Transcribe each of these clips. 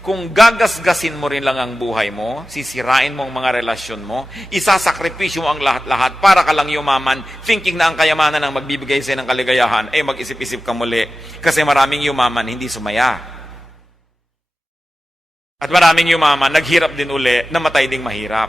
kung gagasgasin mo rin lang ang buhay mo, sisirain mo ang mga relasyon mo, isasakripisyo mo ang lahat-lahat para ka lang yumaman, thinking na ang kayamanan ang magbibigay sa'yo ng kaligayahan, eh mag-isip-isip ka muli. Kasi maraming yumaman, hindi sumaya. At maraming yumaman, naghirap din uli, namatay ding mahirap.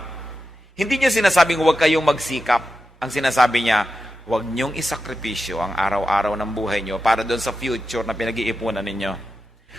Hindi niya sinasabing huwag kayong magsikap. Ang sinasabi niya, huwag niyong isakripisyo ang araw-araw ng buhay niyo para doon sa future na pinag-iipunan ninyo.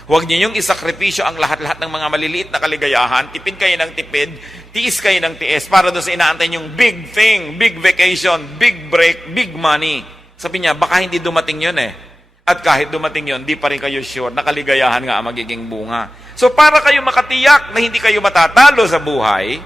Huwag ninyong isakripisyo ang lahat-lahat ng mga maliliit na kaligayahan. Tipid kayo ng tipid, tiis kayo ng tiis para doon sa inaantay niyong big thing, big vacation, big break, big money. Sabi niya, baka hindi dumating yun eh. At kahit dumating yun, di pa rin kayo sure na kaligayahan nga ang magiging bunga. So para kayo makatiyak na hindi kayo matatalo sa buhay,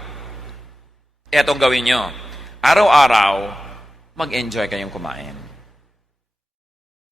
etong gawin nyo. Araw-araw, mag-enjoy kayong kumain.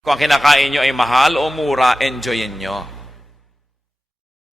Kung ang kinakain nyo ay mahal o mura, enjoyin nyo.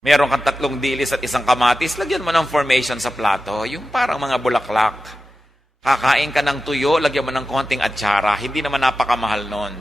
Meron kang tatlong dilis at isang kamatis, lagyan mo ng formation sa plato, yung parang mga bulaklak. Kakain ka ng tuyo, lagyan mo ng konting atsara, hindi naman napakamahal nun.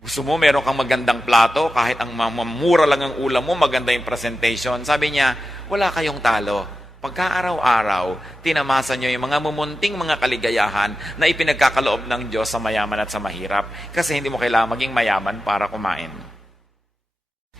Gusto mo, meron kang magandang plato, kahit ang mamura lang ang ulam mo, maganda yung presentation. Sabi niya, wala kayong talo. Pagka araw-araw, tinamasa nyo yung mga mumunting mga kaligayahan na ipinagkakaloob ng Diyos sa mayaman at sa mahirap. Kasi hindi mo kailangan maging mayaman para kumain.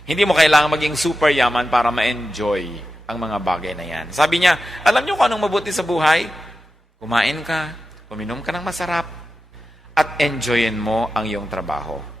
Hindi mo kailangan maging super yaman para ma-enjoy ang mga bagay na yan. Sabi niya, alam niyo kung anong mabuti sa buhay? Kumain ka, uminom ka ng masarap, at enjoyin mo ang iyong trabaho.